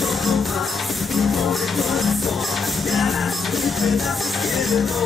todo más, tu pobre corazón, te harás mil pedazos, quiero no,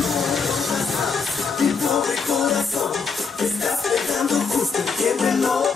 no lo más, mi pobre corazón, te estás pegando justo, quiero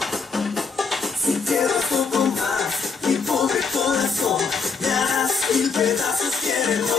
si quiero todo más, mi pobre corazón, te harás mil pedazos, quiero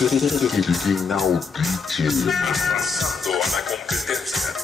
Original DJ. Pasando a competencia.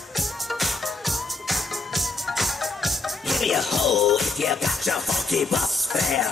Give me a hoe if you got your funky bus fare.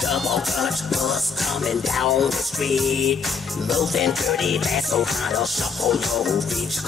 Double dutch bus coming down the street. Moving dirty, fast, so kind of shuffle your feet.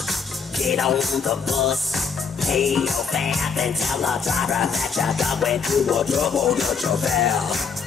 Get on the bus, pay your fare, then tell the driver that you're going to a double dutch fare.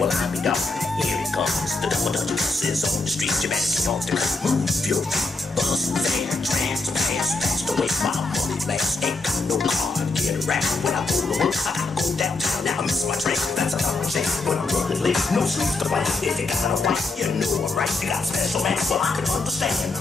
Well I'll be gone. Here it comes, the double dutch is on the street. You better keep on the cut, move your feet. Bus fare, trans pass, that's the way my money lasts. Ain't got no card, get around when I go to work. I gotta go downtown, now I miss my train. That's a double shame, but I'm running late. No sleep to fight. If you got a wife, you know I'm right. You got a special man, well I can understand.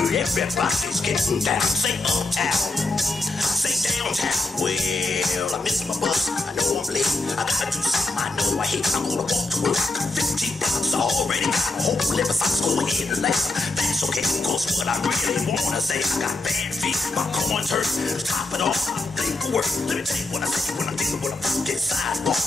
Everybody's getting down. Say uptown, say downtown. Well, I miss my bus. I know I'm late. I gotta do something I know I hate. I'm gonna walk to work. 15 bucks I already got a whole liver sauce. Go ahead and laugh. That's okay, cause what I really wanna say, I got bad feet. My corns hurt. To top it off, I'm for work. Let me tell you what I say when I'm dealing with a funky sidewalk.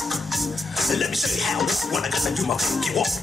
And let me show you how when I gotta do my funky walk.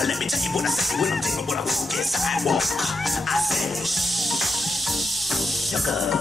And let me tell you what I say when I'm dealing with a funky sidewalk. I say, sugar.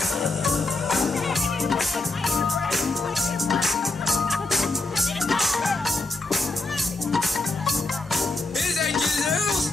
Is that Jesus?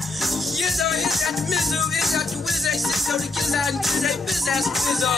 Yes, sir, is that the mizzle? Is that the whiz? I sit so the kids out and kids ain't biz ass fizzle.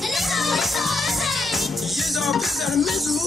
Yes, sir, biz out the mizzle.